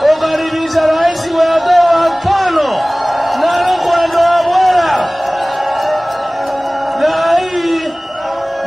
kukaribisha rais wa doa tano nalo kwa ndoa bora. Na hii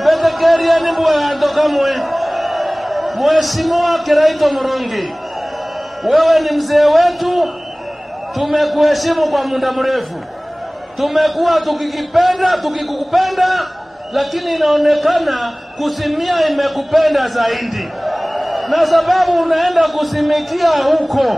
mbetekeria ni bwanto kamwe. Mheshimiwa Kiraito Murungi, wewe ni mzee wetu, tumekuheshimu kwa muda mrefu, tumekuwa tukikipenda tukikupenda, lakini inaonekana kusimia imekupenda zaidi na sababu unaenda kusimikia huko.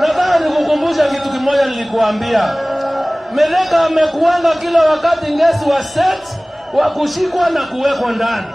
Nataka nikukumbusha kitu kimoja nilikuambia. Meleka amekuanga kila wakati ngesi wa set wa kushikwa na kuwekwa ndani.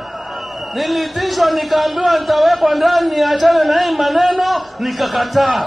Nilitishwa nikaambiwa nitawekwa ndani niachane na hii maneno, nikakataa.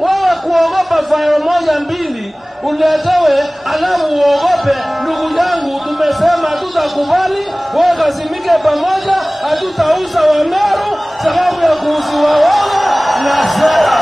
Wewe kuogopa failo moja mbili uletewe, alafu uogope. Ndugu yangu, tumesema hatutakubali wewe kasimike pamoja, hatutauza Wameru sababu ya kuuziwa wewe na sera.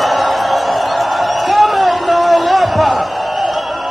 Kama unaogopa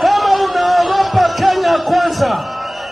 kama unaogopa Kenya kwanza,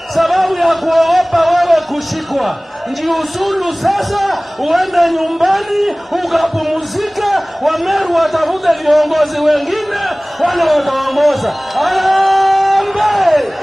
sababu ya kuogopa wewe kushikwa, njiusulu sasa, uende nyumbani ukapumzike. Wameru watafute viongozi wengine, wale wataongoza. Arambe,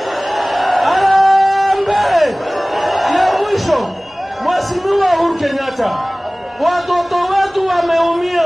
arambe. Ya mwisho, Mheshimiwa Uhuru Kenyatta, watoto wetu wameumia,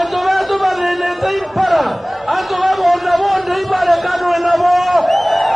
anto wetu balelete ipara, anto babonda bonde ibarekanwe navo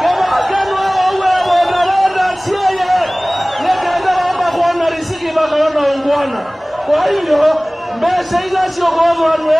kebakenwe owe bonda bonda sieye. Nekenda bamba kuona risiki vakaona ungwana. Kwa hivyo mbese iza siogothwanwe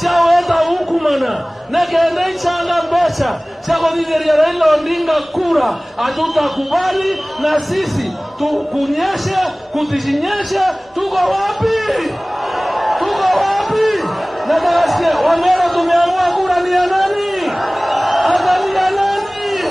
itarionde hukumana ukumana nekenda ichanga mbesa cia kuthithiria Raila Odinga kura, hatutakubali na sisi tukunyeshe kutijinyeshe. Tuko wapi? Tuko wapi? na sikia, Wamera tumeamua kura ni ya nani? Hata ni ya nani?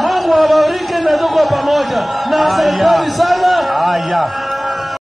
Mungu awabariki na tuko pamoja na serikali sana. Haya.